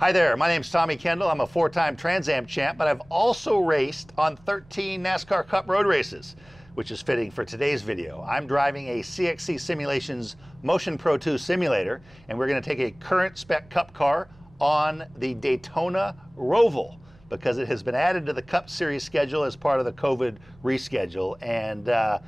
Hi there, my name's Tommy Kendall. I'm a four-time Trans Am champ, but I've also raced on 13 NASCAR Cup road races, which is fitting for today's video. I'm driving a CXC Simulations Motion Pro 2 simulator, and we're gonna take a current spec Cup car on the Daytona Roval because it has been added to the Cup Series schedule as part of the COVID reschedule. And uh,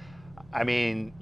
I mean,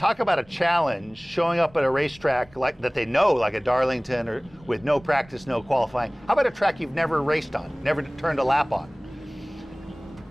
talk about a challenge showing up at a racetrack like that they know like a darlington or with no practice no qualifying. How about a track you've never raced on never turned a lap on?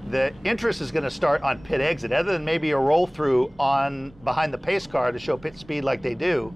The interest is going to start on pit exit. Other than maybe a roll through on behind the pace car to show pit speed like they do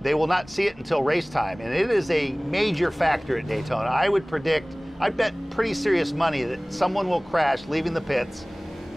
they will not see it until race time. And it is a major factor at daytona. I would predict i'd bet pretty serious money that someone will crash leaving the pits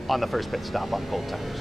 on the first pit stop on cold tires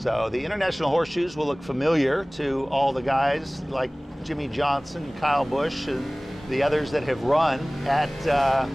so the International Horseshoes will look familiar to all the guys like Jimmie Johnson, Kyle Busch, and the others that have run at uh,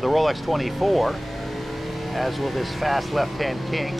the Rolex 24, as will this fast left-hand kink.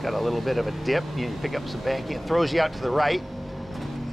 Got a little bit of a dip, you pick up some banking, it throws you out to the right,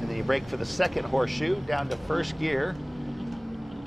and then you brake for the second horseshoe down to first gear,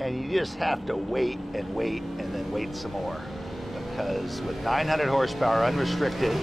and you just have to wait and wait and then wait some more. Because with 900 horsepower unrestricted,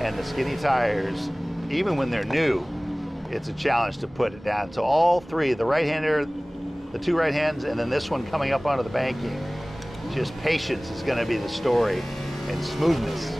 and the skinny tires, even when they're new, it's a challenge to put it down. So all three, the right-hander, the two right hands, and then this one coming up onto the banking, just patience is gonna be the story, and smoothness.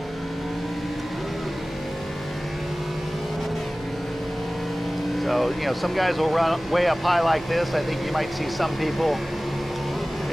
So, you know, some guys will run way up high like this. I think you might see some people,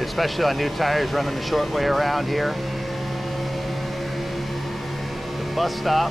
especially on new tires, running the short way around here bus stop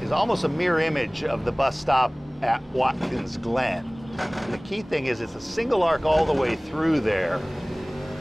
is almost a mirror image of the bus stop at Watkins Glen. And the key thing is it's a single arc all the way through there.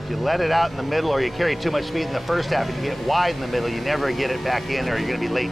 If you let it out in the middle or you carry too much speed in the first half and you get wide in the middle, you never get it back in or you're gonna be late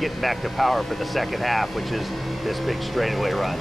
getting back to power for the second half, which is this big straightaway run.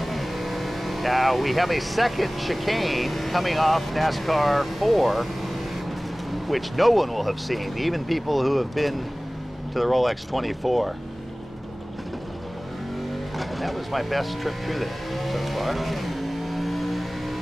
Now we have a second chicane coming off NASCAR 4 which no one will have seen, even people who have been to the Rolex 24. And that was my best trip through there so far.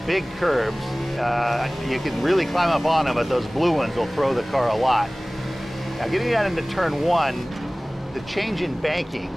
Big curbs. Uh, you can really climb up on them, but those blue ones will throw the car a lot. Now getting out into turn one, the change in banking,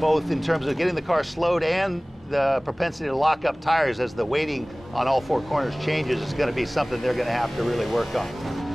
both in terms of getting the car slowed and the propensity to lock up tires as the weighting on all four corners changes is going to be something they're going to have to really work on.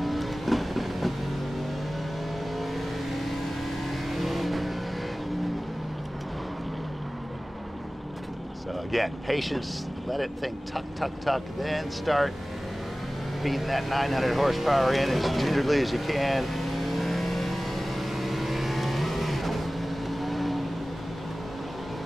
So again, patience, let it think tuck, tuck, tuck, then start feeding that 900 horsepower in as gingerly as you can.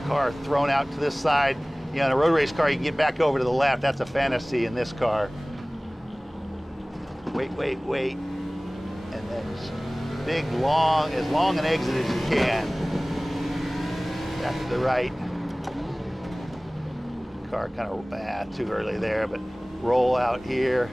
Car thrown out to this side. You know, in a road race car, you can get back over to the left. That's a fantasy in this car. Wait, wait, wait. And then big, long, as long an exit as you can. Back to the right car kind of ah, too early there, but roll out here.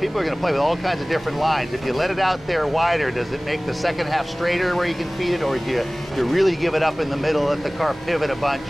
People are going to play with all kinds of different lines. If you let it out there wider, does it make the second half straighter where you can feed it, or do you, do you really give it up in the middle, let the car pivot a bunch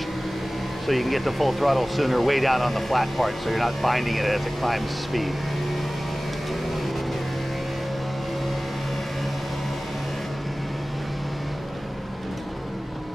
so you can get to full throttle sooner, way down on the flat part, so you're not finding it as it climbs speed?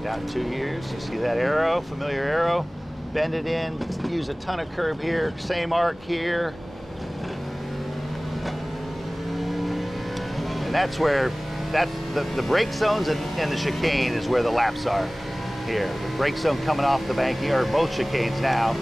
Down two years, you see that arrow, familiar arrow? Bend it in, use a ton of curb here, same arc here. And that's where, that's the, the brake zones and, and the chicane is where the laps are here. The brake zone coming off the banking, or both chicanes now.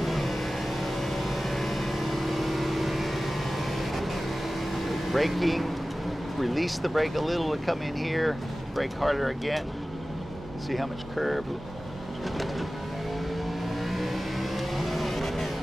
Braking, release the brake a little to come in here, brake harder again. See how much curb.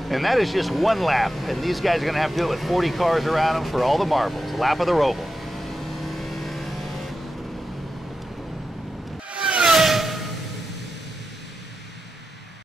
And that is just one lap, and these guys are gonna have to do it with 40 cars around them for all the marbles, lap of the Roval.